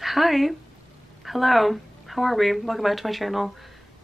Hi. Hello. How are we? Welcome back to my channel.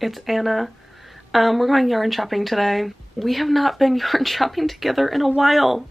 It's Anna. Um, we're going yarn shopping today. We have not been yarn shopping together in a while.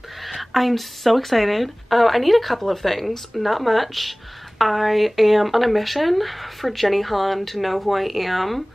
I'm so excited. Uh, I need a couple of things, not much. I am on a mission for Jenny Han to know who I am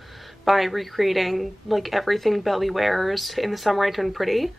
by recreating like everything Belly wears in the summer I turned pretty.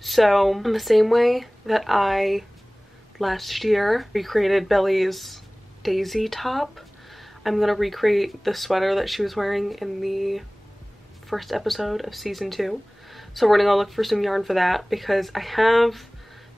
So in the same way that I last year recreated Belly's daisy top, I'm gonna recreate the sweater that she was wearing in the first episode of season two. So we're gonna go look for some yarn for that because I have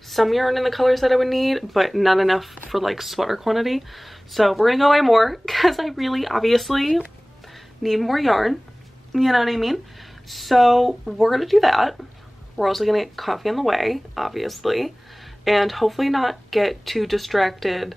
some yarn in the colors that I would need, but not enough for like sweater quantity. So we're gonna go buy more because I really obviously need more yarn. You know what I mean? So we're gonna do that. We're also gonna get coffee on the way, obviously, and hopefully not get too distracted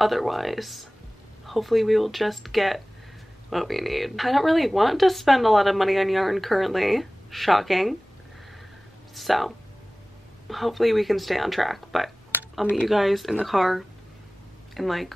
otherwise. Hopefully we will just get what we need. I don't really want to spend a lot of money on yarn currently. Shocking. So hopefully we can stay on track, but I'll meet you guys in the car in like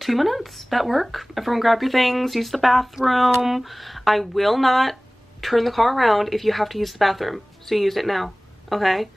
two minutes. That work? Everyone grab your things, use the bathroom. I will not turn the car around if you have to use the bathroom. So use it now, okay?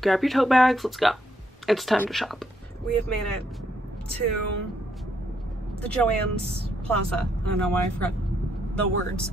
Grab your tote bags, let's go. It's time to shop. We have made it to the Joann's Plaza. I don't know why I forgot the words.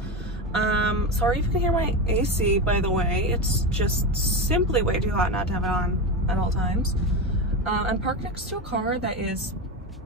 Um, sorry if you can hear my AC, by the way. It's just simply way too hot not to have it on at all times. Uh, I'm parked next to a car that is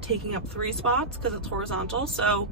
taking up three spots because it's horizontal. So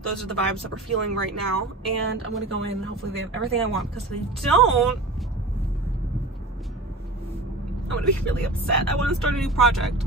those are the vibes that we're feeling right now. And I'm gonna go in and hopefully they have everything I want because they don't, I'm gonna be really upset. I wanna start a new project.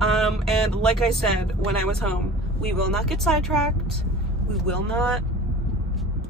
Um, and like I said, when I was home, we will not get sidetracked. We will not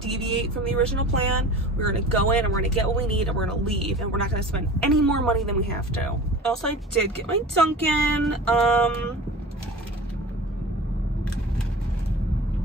deviate from the original plan. We're gonna go in and we're gonna get what we need and we're gonna leave and we're not gonna spend any more money than we have to. Also, I did get my Dunkin'. Um,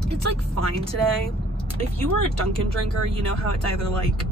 it's like fine today. If you were a Dunkin' drinker, you know how it's either like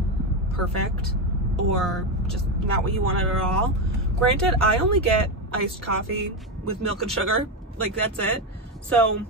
perfect or just not what you wanted at all. Granted, I only get iced coffee with milk and sugar. Like that's it. So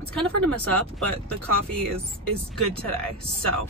it's kind of hard to mess up, but the coffee is is good today. So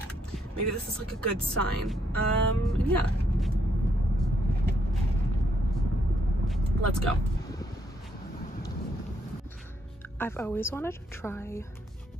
maybe this is like a good sign. Um, yeah. Let's go. I've always wanted to try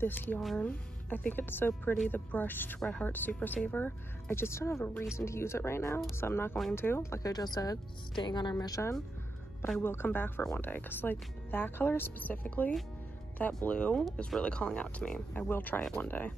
this yarn. I think it's so pretty, the brushed Red Heart Super Saver. I just don't have a reason to use it right now, so I'm not going to, like I just said, staying on our mission. But I will come back for it one day, because like that color specifically, that blue is really calling out to me. I will try it one day.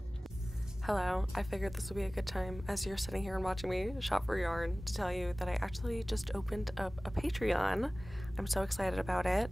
Hello, I figured this would be a good time as you're sitting here and watching me shop for yarn to tell you that I actually just opened up a Patreon. I'm so excited about it.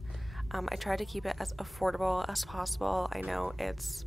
Um, I tried to keep it as affordable as possible. I know it's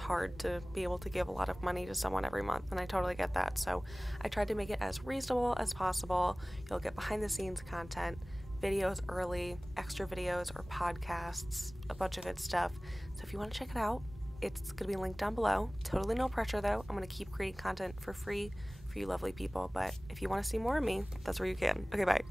hard to be able to give a lot of money to someone every month, and I totally get that. So I tried to make it as reasonable as possible. You'll get behind the scenes content, videos early, extra videos or podcasts, a bunch of good stuff. So if you want to check it out, it's going to be linked down below. Totally no pressure though. I'm going to keep creating content for free for you lovely people. But if you want to see more of me, that's where you can. Okay, bye.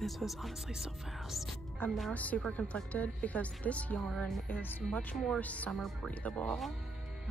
This was honestly so fast. I'm now super conflicted because this yarn is much more summer breathable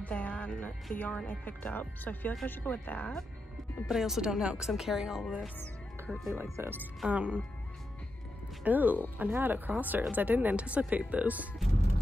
than the yarn I picked up. So I feel like I should go with that. But I also don't know because I'm carrying all of this currently like this. Um, oh, I'm at a crossroads. I didn't anticipate this.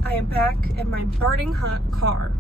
I am back in my burning hot car,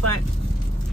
but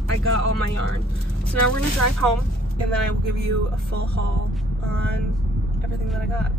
I got all my yarn. So now we're gonna drive home and then I will give you a full haul on everything that I got.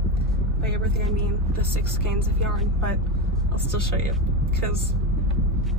By everything I mean the six skeins of yarn, but I'll still show you because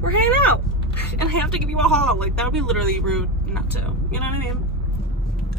we're hanging out and I have to give you a haul. Like that would be literally rude not to, you know what I mean?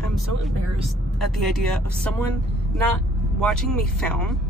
I'm so embarrassed at the idea of someone not watching me film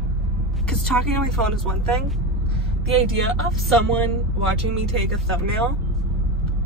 because talking on my phone is one thing the idea of someone watching me take a thumbnail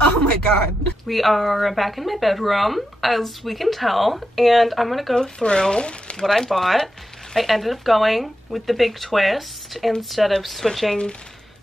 oh my god we are back in my bedroom as we can tell and i'm gonna go through what i bought i ended up going with the big twist instead of switching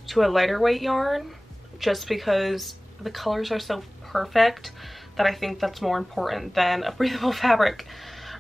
to a lighter weight yarn just because the colors are so perfect that i think that's more important than a breathable fabric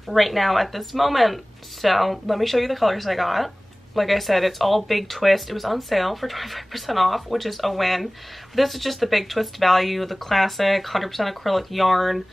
right now at this moment. So let me show you the colors I got. Like I said, it's all Big Twist. It was on sale for 25% off, which is a win. This is just the Big Twist value, the classic 100% acrylic yarn.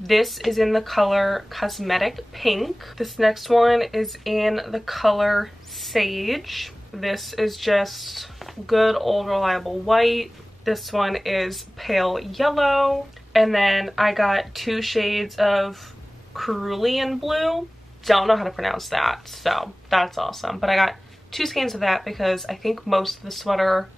This is in the color Cosmetic Pink. This next one is in the color Sage. This is just good old reliable white. This one is pale yellow. And then I got two shades of cerulean blue. Don't know how to pronounce that, so that's awesome. But I got two skeins of that because I think most of the sweater,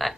uh,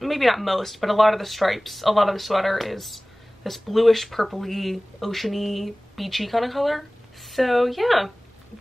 maybe not most, but a lot of the stripes, a lot of the sweater is this bluish purpley oceany beachy kind of color. So yeah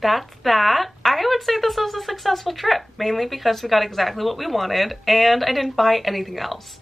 that's that. I would say this was a successful trip mainly because we got exactly what we wanted and i didn't buy anything else.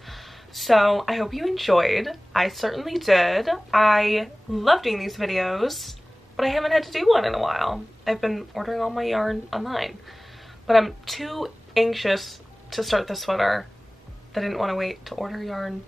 So i hope you enjoyed. I certainly did. I love doing these videos but i haven't had to do one in a while. I've been ordering all my yarn online. But i'm too anxious to start the sweater i didn't want to wait to order yarn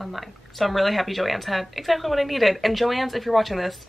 online. So I'm really happy Joann's had exactly what I needed. And Joann's, if you're watching this,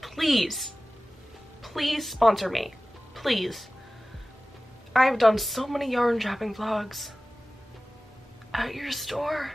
please, please sponsor me. Please. I've done so many yarn shopping vlogs at your store.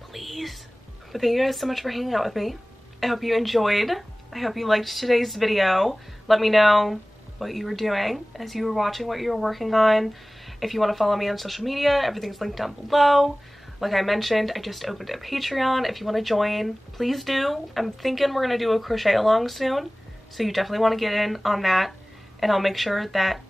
Please. But thank you guys so much for hanging out with me. I hope you enjoyed. I hope you liked today's video. Let me know what you were doing as you were watching, what you were working on. If you want to follow me on social media, everything's linked down below. Like I mentioned, I just opened a Patreon. If you want to join, please do. I'm thinking we're going to do a crochet along soon. So you definitely want to get in on that. And I'll make sure that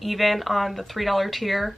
even on the $3 tier,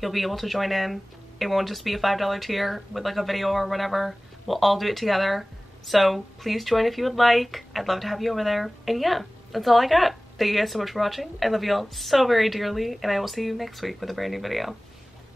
you'll be able to join in. It won't just be a $5 tier with like a video or whatever. We'll all do it together. So please join if you would like. I'd love to have you over there. And yeah, that's all I got. Thank you guys so much for watching. I love you all so very dearly. And I will see you next week with a brand new video.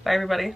Bye everybody.